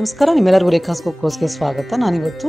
ನಮಸ್ಕಾರ, ನಿಮ್ಮೆಲ್ಲರಿಗೂ ರೇಖಾಸ್ ಕೋಸ್ಗೆ ಸ್ವಾಗತ. ನಾನಿವತ್ತು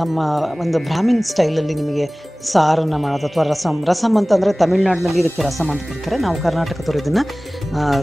ನಮ್ಮ ಒಂದು ಬ್ರಾಹ್ಮಿನ್ ಸ್ಟೈಲಲ್ಲಿ ನಿಮಗೆ ಸಾರನ್ನು ಮಾಡೋದು ಅಥವಾ ರಸಮ್ ರಸಮ್ ಅಂತಂದರೆ ತಮಿಳ್ನಾಡಿನಲ್ಲಿ ಇದಕ್ಕೆ ರಸಮ್ ಅಂತ ಕರೀತಾರೆ. ನಾವು ಕರ್ನಾಟಕದವರು ಇದನ್ನು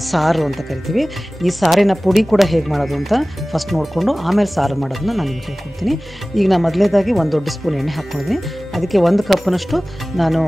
ಸಾರು ಅಂತ ಕರಿತೀವಿ. ಈ ಸಾರಿನ ಪುಡಿ ಕೂಡ ಹೇಗೆ ಮಾಡೋದು ಅಂತ ಫಸ್ಟ್ ನೋಡಿಕೊಂಡು ಆಮೇಲೆ ಸಾರು ಮಾಡೋದನ್ನ ನಾನು ನಿಮಗೆ ಹೇಳ್ಕೊಡ್ತೀನಿ. ಈಗ ನಾನು ಮೊದಲೇದಾಗಿ ಒಂದು ದೊಡ್ಡ ಸ್ಪೂನ್ ಎಣ್ಣೆ ಹಾಕ್ಕೊಂಡಿದ್ದೀನಿ ಅದಕ್ಕೆ ಒಂದು ಕಪ್ನಷ್ಟು ನಾನು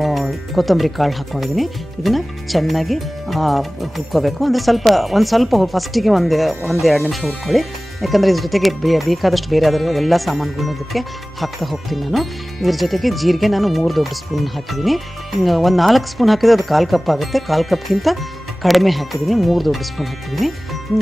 ಕೊತ್ತಂಬರಿ ಕಾಳು ಹಾಕ್ಕೊಂಡಿದ್ದೀನಿ ಇದನ್ನು ಚೆನ್ನಾಗಿ ಹುರ್ಕೋಬೇಕು. ಅಂದರೆ ಸ್ವಲ್ಪ, ಒಂದು ಸ್ವಲ್ಪ ಫಸ್ಟಿಗೆ ಒಂದು ಒಂದು ಎರಡು ನಿಮಿಷ ಹುರ್ಕೊಳ್ಳಿ. ಯಾಕಂದರೆ ಇದ್ರ ಜೊತೆಗೆ ಬೇ ಬೇಕಾದಷ್ಟು ಬೇರೆ ಅದರ ಎಲ್ಲ ಸಾಮಾನುಗಳನ್ನ ಇದಕ್ಕೆ ಹಾಕ್ತಾ ಹೋಗ್ತೀನಿ ನಾನು. ಇದ್ರ ಜೊತೆಗೆ ಜೀರಿಗೆ ನಾನು ಮೂರು ದೊಡ್ಡ ಸ್ಪೂನ್ ಹಾಕಿದ್ದೀನಿ. ಒಂದು ನಾಲ್ಕು ಸ್ಪೂನ್ ಹಾಕಿದ್ರೆ ಅದು ಕಾಲು ಕಪ್ ಆಗುತ್ತೆ. ಕಾಲು ಕಪ್ಗಿಂತ ಕಡಿಮೆ ಹಾಕಿದ್ದೀನಿ, ಮೂರು ದೊಡ್ಡ ಸ್ಪೂನ್ ಹಾಕಿದ್ದೀನಿ.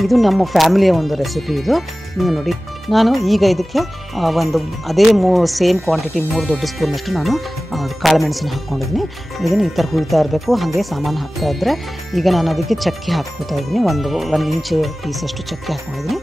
ಇದು ನಮ್ಮ ಫ್ಯಾಮಿಲಿಯ ಒಂದು ರೆಸಿಪಿ ಇದು. ನೋಡಿ, ನಾನು ಈಗ ಇದಕ್ಕೆ ಒಂದು ಅದೇ ಮೂ ಸೇಮ್ ಕ್ವಾಂಟಿಟಿ ಮೂರು ದೊಡ್ಡ ಸ್ಪೂನಷ್ಟು ನಾನು ಕಾಳು ಮೆಣಸನ್ನು ಹಾಕ್ಕೊಂಡಿದ್ದೀನಿ. ಇದನ್ನು ಈ ಥರ ಹುರಿತಾ ಇರಬೇಕು, ಹಾಗೆ ಸಾಮಾನು ಹಾಕ್ತಾ ಇದ್ದರೆ ಈಗ ನಾನು ಅದಕ್ಕೆ ಚಕ್ಕೆ ಹಾಕ್ಕೋತಾ ಇದ್ದೀನಿ, ಒಂದು ಒಂದು ಇಂಚು ಪೀಸಷ್ಟು ಚಕ್ಕೆ ಹಾಕ್ಕೊಂಡಿದ್ದೀನಿ.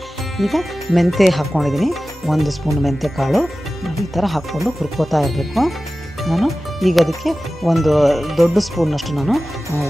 ಈಗ ಮೆಂತೆ ಹಾಕ್ಕೊಂಡಿದ್ದೀನಿ, ಒಂದು ಸ್ಪೂನ್ ಮೆಂತೆ ಕಾಳು. ಈ ಥರ ಹಾಕ್ಕೊಂಡು ಹುರ್ಕೋತಾ ಇರಬೇಕು. ನಾನು ಈಗ ಅದಕ್ಕೆ ಒಂದು ದೊಡ್ಡ ಸ್ಪೂನಷ್ಟು ನಾನು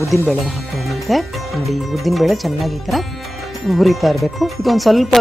ಉದ್ದಿನಬೇಳೆನ ಹಾಕ್ಕೊಂಡಂತೆ ನೋಡಿ, ಈ ಉದ್ದಿನಬೇಳೆ ಚೆನ್ನಾಗಿ ಈ ಥರ ಹುರಿತಾ ಇರಬೇಕು. ಇದೊಂದು ಸ್ವಲ್ಪ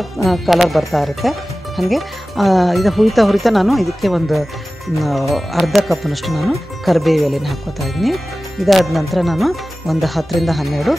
ಕಲರ್ ಬರ್ತಾ ಇರುತ್ತೆ. ಹಾಗೆ ಇದು ಹುರಿತಾ ಹುರಿತಾ ನಾನು ಇದಕ್ಕೆ ಒಂದು ಅರ್ಧ ಕಪ್ನಷ್ಟು ನಾನು ಕರಿಬೇವು ಎಲೆನ ಹಾಕೋತಾ ಇದ್ದೀನಿ. ಇದಾದ ನಂತರ ನಾನು ಒಂದು ಹತ್ತರಿಂದ ಹನ್ನೆರಡು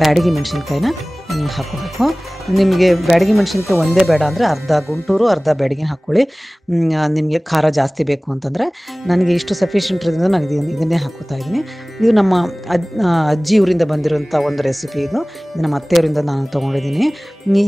ಬ್ಯಾಡಗಿ ಮೆಣಸಿನ್ಕಾಯಿನ ಮ್, ಹಾಕ್ಕೋಬೇಕು ನಿಮಗೆ ಬ್ಯಾಡಗಿ ಮೆಣಸಿನ್ಕಾಯಿ ಒಂದೇ ಬೇಡ ಅಂದರೆ ಅರ್ಧ ಗುಂಟೂರು ಅರ್ಧ ಬ್ಯಾಡಗಿನ ಹಾಕ್ಕೊಳ್ಳಿ ನಿಮಗೆ ಖಾರ ಜಾಸ್ತಿ ಬೇಕು ಅಂತಂದರೆ ನನಗೆ ಇಷ್ಟು ಸಫಿಷಿಯೆಂಟ್ ಇರೋದ್ರಿಂದ ನಾನು ಇದನ್ನು ಇದನ್ನೇ ಹಾಕೋತಾ ಇದ್ದೀನಿ. ಇದು ನಮ್ಮ ಅಜ್ ಅಜ್ಜಿ ಊರಿಂದ ಬಂದಿರುವಂಥ ಒಂದು ರೆಸಿಪಿ ಇದು. ಇದು ನಮ್ಮ ಅತ್ತೆಯವರಿಂದ ನಾನು ತೊಗೊಂಡಿದ್ದೀನಿ.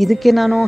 ಇದಕ್ಕೆ ನಾನು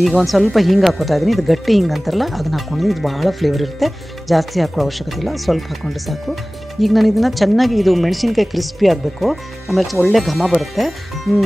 ಈಗ ಒಂದು ಸ್ವಲ್ಪ ಹಿಂಗೆ ಹಾಕೋತಾ ಇದ್ದೀನಿ. ಇದು ಗಟ್ಟಿ ಹಿಂಗೆ ಅಂತಾರಲ್ಲ ಅದನ್ನು ಹಾಕ್ಕೊಂಡಿದ್ದೀನಿ ಇದು ಭಾಳ ಫ್ಲೇವರ್ ಇರುತ್ತೆ. ಜಾಸ್ತಿ ಹಾಕೋ ಅವಶ್ಯಕತೆ ಇಲ್ಲ. ಸ್ವಲ್ಪ ಹಾಕ್ಕೊಂಡ್ರೆ ಸಾಕು. ಈಗ ನಾನು ಇದನ್ನು ಚೆನ್ನಾಗಿ ಇದು ಮೆಣಸಿನ್ಕಾಯಿ ಕ್ರಿಸ್ಪಿ ಆಗಬೇಕು. ಆಮೇಲೆ ಒಳ್ಳೆ ಘಮ ಬರುತ್ತೆ.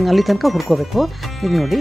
ಅಲ್ಲಿ ತನಕ ಹುರ್ಕೋಬೇಕು. ಇದು ನೋಡಿ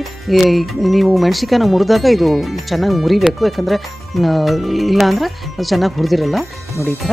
ನೀವು ಮೆಣಸಿನ್ಕಾಯಿನ ಮುರಿದಾಗ ಇದು ಚೆನ್ನಾಗಿ ಮುರಿಬೇಕು. ಯಾಕಂದರೆ ಇಲ್ಲಾಂದರೆ ಅದು ಚೆನ್ನಾಗಿ ಹುರಿದಿರಲ್ಲ. ನೋಡಿ, ಈ ಥರ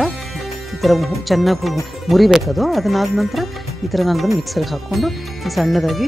ಈ ಥರ ಚೆನ್ನಾಗಿ ಮುರಿಬೇಕದು ಅದನ್ನಾದ ನಂತರ ಈ ಥರ ನಾನು ಅದನ್ನು ಮಿಕ್ಸರ್ಗೆ ಹಾಕ್ಕೊಂಡು ಸಣ್ಣದಾಗಿ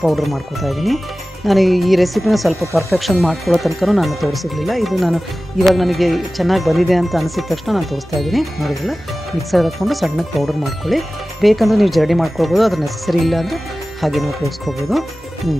ಪೌಡ್ರ್ ಮಾಡ್ಕೊತಾ ಇದ್ದೀನಿ. ನಾನು ಈ- ಈ ರೆಸಿಪಿನ ಸ್ವಲ್ಪ ಪರ್ಫೆಕ್ಷನ್ ಮಾಡ್ಕೊಳ್ಳೋ ತನಕ ನಾನು ತೋರಿಸಿರಲಿಲ್ಲ. ಇದು ನಾನು ಇವಾಗ ನನಗೆ ಚೆನ್ನಾಗಿ ಬಂದಿದೆ ಅಂತ ಅನಿಸಿದ ತಕ್ಷಣ ನಾನು ತೋರಿಸ್ತಾ ಇದ್ದೀನಿ. ನೋಡಿದ್ರಲ್ಲ? ಮಿಕ್ಸರ್ ಹಾಕ್ಕೊಂಡು ಸಣ್ಣಗೆ ಪೌಡರ್ ಮಾಡ್ಕೊಳ್ಳಿ. ಬೇಕಂದ್ರೆ ನೀವು ಜರಡಿ ಮಾಡ್ಕೊಳ್ಬೋದು, ಅದು ನೆಸಸರಿ ಇಲ್ಲ ಅಂದರೆ ಹಾಗೇನೂ ಉಪಯೋಗಿಸ್ಕೋಬೋದು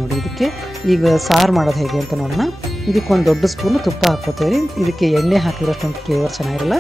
ನೋಡಿ ಇದಕ್ಕೆ ಈಗ ಸಾರು ಮಾಡೋದು ಹೇಗೆ ಅಂತ ನೋಡೋಣ. ಇದಕ್ಕೆ ಒಂದು ದೊಡ್ಡ ಸ್ಪೂನು ತುಪ್ಪ ಹಾಕ್ಕೋತೀವಿ. ಇದಕ್ಕೆ ಎಣ್ಣೆ ಹಾಕಿದ್ರಷ್ಟೊಂದು ಫ್ಲೇವರ್ ಚೆನ್ನಾಗಿರಲ್ಲ.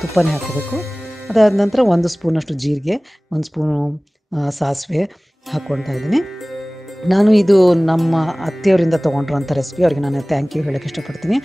ತುಪ್ಪನೇ ಹಾಕೋಬೇಕು ಅದಾದ ನಂತರ ಒಂದು ಸ್ಪೂನಷ್ಟು ಜೀರಿಗೆ, ಒಂದು ಸ್ಪೂನು ಸಾಸಿವೆ ಹಾಕ್ಕೊಳ್ತಾ ಇದ್ದೀನಿ. ನಾನು ಇದು ನಮ್ಮ ಅತ್ತೆಯವರಿಂದ ತೊಗೊಂಡಿರೋಂಥ ರೆಸಿಪಿ ಅವ್ರಿಗೆ ನಾನು ಥ್ಯಾಂಕ್ ಯು ಹೇಳೋಕ್ಕೆ ಇಷ್ಟಪಡ್ತೀನಿ.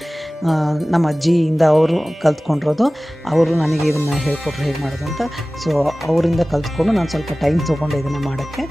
ನಮ್ಮ ಅಜ್ಜಿಯಿಂದ ಅವರು ಕಲ್ತ್ಕೊಂಡಿರೋದು, ಅವರು ನನಗೆ ಇದನ್ನು ಹೇಳ್ಕೊಟ್ರು ಹೇಗೆ ಮಾಡೋದು ಅಂತ. ಸೊ ಅವರಿಂದ ಕಲ್ತ್ಕೊಂಡು ನಾನು ಸ್ವಲ್ಪ ಟೈಮ್ ತೊಗೊಂಡೆ ಇದನ್ನು ಮಾಡೋಕ್ಕೆ.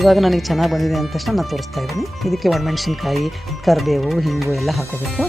ಇವಾಗ ನನಗೆ ಚೆನ್ನಾಗಿ ಬಂದಿದೆ ಅಂದ ತಕ್ಷಣ ನಾನು ತೋರಿಸ್ತಾ ಇದ್ದೀನಿ. ಇದಕ್ಕೆ ಒಣಮೆಣ್ಸಿನ್ಕಾಯಿ, ಕರಿಬೇವು, ಹಿಂಗು ಎಲ್ಲ ಹಾಕೋಬೇಕು.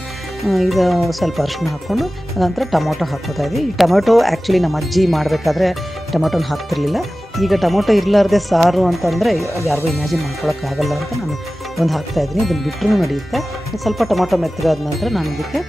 ಇದು ಸ್ವಲ್ಪ ಅರಿಶಿನ ಹಾಕ್ಕೊಂಡು ನಂತರ ಟೊಮೊಟೊ ಹಾಕೋತಾ ಇದ್ವಿ ಈ ಟೊಮೊಟೊ ಆ್ಯಕ್ಚುಲಿ ನಮ್ಮ ಅಜ್ಜಿ ಮಾಡಬೇಕಾದ್ರೆ ಟೊಮೊಟೊನ ಹಾಕ್ತಿರ್ಲಿಲ್ಲ. ಈಗ ಟೊಮೊಟೊ ಇರಲಾರ್ದೆ ಸಾರು ಅಂತಂದರೆ ಯಾರಿಗೂ ಇಮ್ಯಾಜಿನ್ ಮಾಡ್ಕೊಳಕ್ಕಾಗಲ್ಲ ಅಂತ ನಾನು ಒಂದು ಹಾಕ್ತಾ ಇದ್ದೀನಿ. ಇದನ್ನು ಬಿಟ್ಟರೂ ನಡೆಯುತ್ತೆ. ಸ್ವಲ್ಪ ಟೊಮೊಟೊ ಮೆತ್ತಗಾದ ನಂತರ ನಾನು ಇದಕ್ಕೆ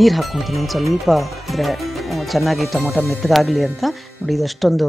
ನೀರು ಹಾಕ್ಕೊತೀನಿ ಒಂದು ಸ್ವಲ್ಪ ಅಂದರೆ ಚೆನ್ನಾಗಿ ಟೊಮೊಟೊ ಮೆತ್ತಗಾಗಲಿ ಅಂತ. ನೋಡಿ, ಇದಷ್ಟೊಂದು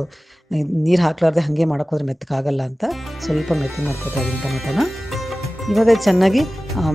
ನೀರು ಹಾಕ್ಲಾರ್ದೆ ಹಾಗೆ ಮಾಡೋಕ್ಕೋದ್ರೆ ಮೆತ್ತಗಾಗಲ್ಲ ಅಂತ. ಸ್ವಲ್ಪ ಮೆತ್ತಗೆ ಮಾಡ್ಕೊತಾ ಇದ್ದೀನಿ ಟೊಮೊಟೊನ. ಇವಾಗ ಚೆನ್ನಾಗಿ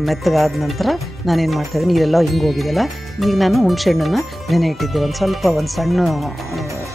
ಮೆತ್ತಗಾದ ನಂತರ ನಾನೇನು ಮಾಡ್ತಾಯಿದ್ದೀನಿ ನೀರೆಲ್ಲ ಹಿಂಗೆ ಹೋಗಿದೆಯಲ್ಲ ಈಗ ನಾನು ಹುಣಸೆಹಣ್ಣನ್ನು ನೆನೆ ಇಟ್ಟಿದ್ದೆ. ಒಂದು ಸ್ವಲ್ಪ, ಒಂದು ಸಣ್ಣ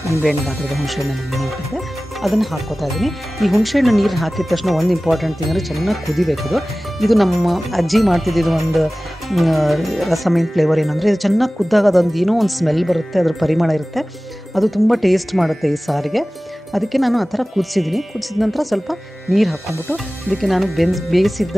ನಿಂಬೆಹಣ್ಣು ಹುಣಸೆಹಣ್ಣನ್ನು ನೆನೆ ಇಟ್ಟಿದ್ದೆ ಅದನ್ನು ಹಾಕ್ಕೋತಾ ಇದ್ದೀನಿ. ಈ ಹುಣಸೆಹಣ್ಣು ನೀರು ಹಾಕಿದ ತಕ್ಷಣ ಒಂದು ಇಂಪಾರ್ಟೆಂಟ್ ಥಿಂಗ್ ಅಂದರೆ ಚೆನ್ನಾಗಿ ಕುದಿಬೇಕು ಇದು ಇದು ನಮ್ಮ ಅಜ್ಜಿ ಮಾಡ್ತಿದ್ದಿದ್ದು ಒಂದು ರಸಮಿನ ಫ್ಲೇವರ್ ಏನಂದರೆ ಇದು ಚೆನ್ನಾಗಿ ಕುದ್ದಾಗ ಅದೊಂದು ಏನೋ ಒಂದು ಸ್ಮೆಲ್ ಬರುತ್ತೆ, ಅದ್ರ ಪರಿಮಳ ಇರುತ್ತೆ. ಅದು ತುಂಬ ಟೇಸ್ಟ್ ಮಾಡುತ್ತೆ ಈ ಸಾರಿಗೆ. ಅದಕ್ಕೆ ನಾನು ಆ ಥರ ಕುದಿಸಿದ್ದೀನಿ. ಕುದಿಸಿದ ನಂತರ ಸ್ವಲ್ಪ ನೀರು ಹಾಕ್ಕೊಂಡ್ಬಿಟ್ಟು ಇದಕ್ಕೆ ನಾನು ಬೆನ್ಸ್ ಬೇಯಿಸಿದ್ದ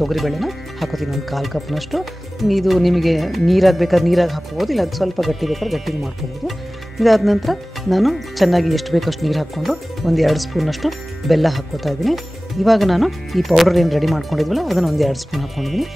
ತೊಗರಿಬೇಳೆನ ಹಾಕೋತೀನಿ. ಒಂದು ಕಾಲು ಕಪ್ನಷ್ಟು. ಇದು ನಿಮಗೆ ನೀರಾಗಬೇಕಾದ್ರೆ ನೀರಾಗಿ ಹಾಕ್ಬೋದು, ಇಲ್ಲ ಅದು ಸ್ವಲ್ಪ ಗಟ್ಟಿ ಬೇಕಾದ್ರೆ ಗಟ್ಟಿಗೆ ಮಾಡ್ಕೊಬೋದು. ಇದಾದ ನಂತರ ನಾನು ಚೆನ್ನಾಗಿ ಎಷ್ಟು ಬೇಕಷ್ಟು ನೀರು ಹಾಕ್ಕೊಂಡು ಒಂದು ಎರಡು ಸ್ಪೂನಷ್ಟು ಬೆಲ್ಲ ಹಾಕ್ಕೋತಾ ಇದ್ದೀನಿ. ಇವಾಗ ನಾನು ಈ ಪೌಡರ್ ಏನು ರೆಡಿ ಮಾಡ್ಕೊಂಡಿದ್ವಲ್ಲ, ಅದನ್ನು ಒಂದು ಎರಡು ಸ್ಪೂನ್ ಹಾಕ್ಕೊಂಡಿದ್ದೀನಿ.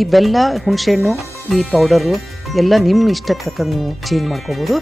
ಈ ಬೆಲ್ಲ, ಹುಣಸೆಹಣ್ಣು, ಈ ಪೌಡರು ಎಲ್ಲ ನಿಮ್ಮ ಇಷ್ಟಕ್ಕೆ ತಕ್ಕಂಗೆ ನೀವು ಚೇಂಜ್ ಮಾಡ್ಕೋಬೋದು.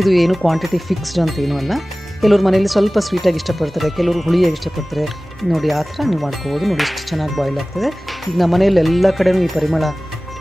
ಇದು ಏನು ಕ್ವಾಂಟಿಟಿ ಫಿಕ್ಸ್ಡ್ ಅಂತ ಏನೂ ಅಲ್ಲ. ಕೆಲವ್ರ ಮನೇಲಿ ಸ್ವಲ್ಪ ಸ್ವೀಟಾಗಿ ಇಷ್ಟಪಡ್ತಾರೆ, ಕೆಲವರು ಹುಳಿಯಾಗಿ ಇಷ್ಟಪಡ್ತಾರೆ. ನೋಡಿ, ಆ ಥರ ನೀವು ಮಾಡ್ಕೋಬೋದು. ನೋಡಿ, ಎಷ್ಟು ಚೆನ್ನಾಗಿ ಬಾಯ್ಲ್ ಆಗ್ತದೆ. ಈಗ ನಮ್ಮ ಮನೆಯಲ್ಲಿ ಎಲ್ಲ ಕಡೆಯೂ ಈ ಪರಿಮಳ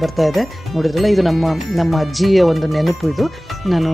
ಬರ್ತಾ ಇದೆ. ನೋಡಿದ್ರಲ್ಲ, ಇದು ನಮ್ಮ ನಮ್ಮ ಅಜ್ಜಿಯ ಒಂದು ನೆನಪು ಇದು. ನಾನು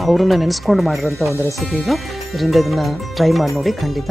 ಅವ್ರನ್ನ ನೆನೆಸ್ಕೊಂಡು ಮಾಡಿರೋಂಥ ಒಂದು ರೆಸಿಪಿ ಇದು. ಇದರಿಂದ ಇದನ್ನು ಟ್ರೈ ಮಾಡಿ ನೋಡಿ, ಖಂಡಿತ.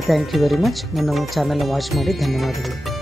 ಥ್ಯಾಂಕ್ ಯು ವೆರಿ ಮಚ್ ನನ್ನ ಚಾನಲ್ನ ವಾಚ್ ಮಾಡಿ, ಧನ್ಯವಾದಗಳು.